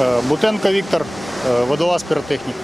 Е, Бутенко Віктор, е, водолаз піротехнік.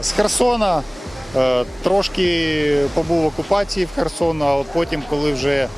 З Херсона е, трошки побув в окупації в Херсон, а от потім, коли вже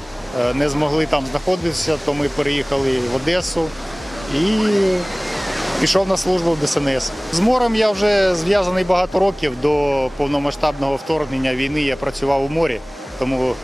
не змогли там знаходитися, то ми переїхали в Одесу і пішов на службу в ДСНС. З морем я вже зв'язаний багато років до повномасштабного вторгнення війни. Я працював у морі, тому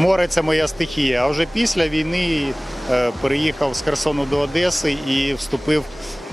море це моя стихія. А вже після війни е, переїхав з Херсону до Одеси і вступив.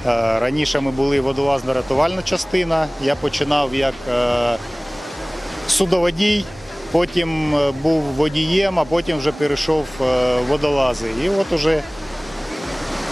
е, Раніше ми були водолазно-рятувальна частина. Я починав як е, судоводій, потім був водієм, а потім вже перейшов водолази. І от уже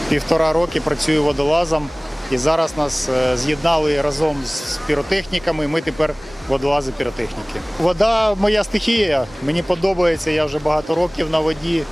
півтора роки працюю водолазом. І зараз нас з'єднали разом з піротехніками. Ми тепер водолази піротехніки. Вода моя стихія. Мені подобається. Я вже багато років на воді.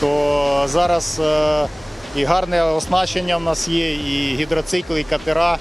То зараз е, і гарне оснащення в нас є, і гідроцикли, і катера.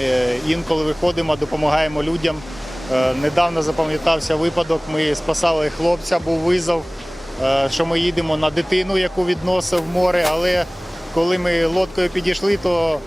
Е, Інколи виходимо, допомагаємо людям. Е, Недавно запам'ятався випадок. Ми спасали хлопця, був визов, що ми їдемо на дитину, яку відносив в море. Але коли ми лодкою підійшли, то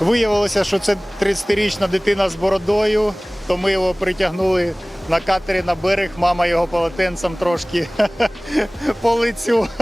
виявилося, що це 30-річна дитина з бородою, то ми його притягнули на катері на берег. Мама його полотенцем трошки по лицю.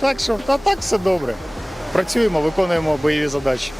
Так що, та так все добре. Працюємо, виконуємо бойові задачі.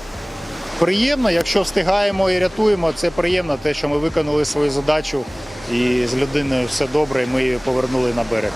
Приємно, якщо встигаємо і рятуємо, це приємно, те, що ми виконали свою задачу і з людиною все добре, і ми її повернули на берег.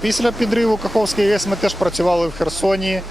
Після підриву Каховської ГЕС ми теж працювали в Херсоні е,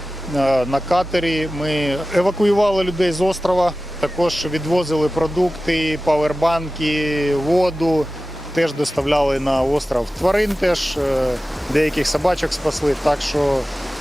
на катері. Ми евакуювали людей з острова, також відвозили продукти, павербанки, воду. Теж доставляли на остров тварин, теж е, деяких собачок спасли. Так що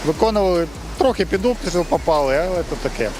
виконували трохи під обстріл попали, але це таке.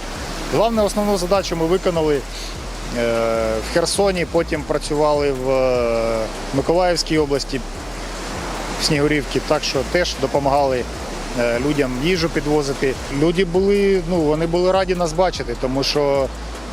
Головне основну задачу ми виконали е, в Херсоні, потім працювали в Миколаївській області, в Снігурівці, так що теж допомагали е, людям їжу підвозити. Люди були, ну вони були раді нас бачити, тому що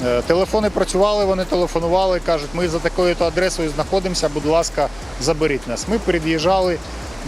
е, телефони працювали, вони телефонували, кажуть, ми за такою-то адресою знаходимося, будь ласка, заберіть нас. Ми під'їжджали.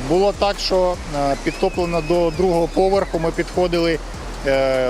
Було так, що е, підтоплено до другого поверху. Ми підходили,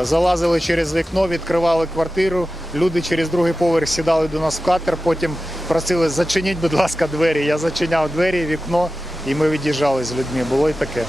залазили через вікно, відкривали квартиру. Люди через другий поверх сідали до нас в катер. Потім просили зачиніть, будь ласка, двері. Я зачиняв двері, вікно, і ми від'їжджали з людьми. Було і таке.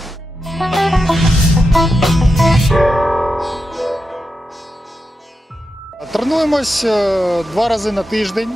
Тренуємось е, два рази на тиждень,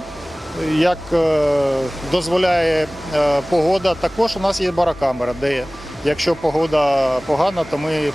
як е, дозволяє е, погода. Також у нас є барокамера, де якщо погода погана, то ми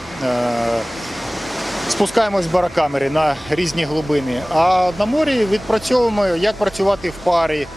спускаємось в барокамері на різні глибини. А на морі відпрацьовуємо, як працювати в парі,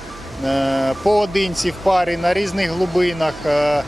поодинці в парі, на різних глибинах. е,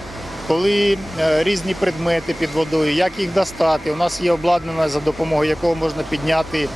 Коли е, різні предмети під водою, як їх достати. У нас є обладнання, за допомогою якого можна підняти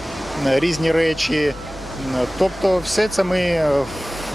е, різні речі. Тобто, все це ми е,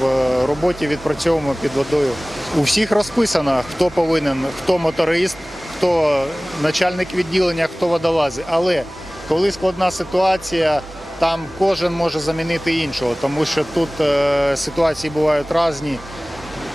в е, роботі відпрацьовуємо під водою. У всіх розписано, хто повинен, хто моторист, хто начальник відділення, хто водолази. Але коли складна ситуація, там кожен може замінити іншого, тому що тут е, ситуації бувають різні.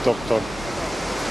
Тобто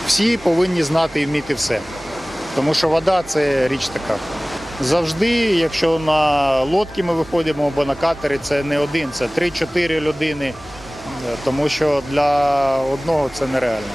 всі повинні знати і вміти все. Тому що вода це річ така. Завжди, якщо на лодці ми виходимо або на катері, це не один, це 3-4 людини, Е, тому що для одного це нереально.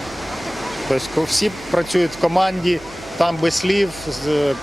Тобто всі працюють в команді, там без слів,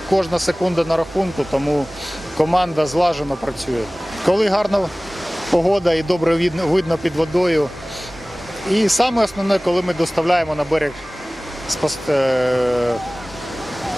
кожна секунда на рахунку, тому команда злажено працює. Коли гарна погода і добре видно, під водою. І саме основне, коли ми доставляємо на берег е,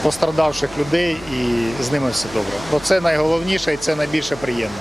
пострадавших людей і з ними все добре. Оце найголовніше і це найбільше приємно.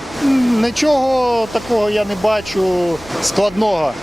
Нічого такого я не бачу складного.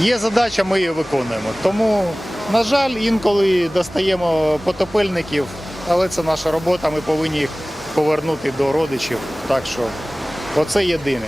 Є задача, ми її виконуємо. Тому, на жаль, інколи достаємо потопельників, але це наша робота, ми повинні їх повернути до родичів. Так що оце єдине.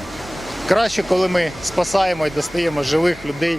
Краще, коли ми спасаємо і достаємо живих людей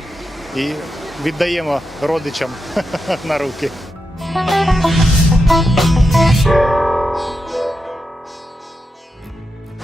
і віддаємо родичам на руки.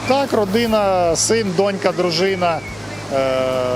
Так, родина, син, донька, дружина. Е,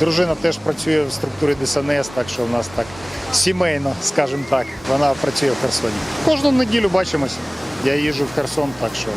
Дружина теж працює в структурі ДСНС, так що в нас так сімейно, скажімо так. Вона працює в Херсоні. Кожну неділю бачимося. Я їжджу в Херсон, так що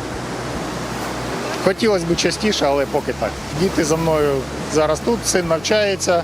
хотілося б частіше, але поки так. Діти за мною зараз тут, син навчається,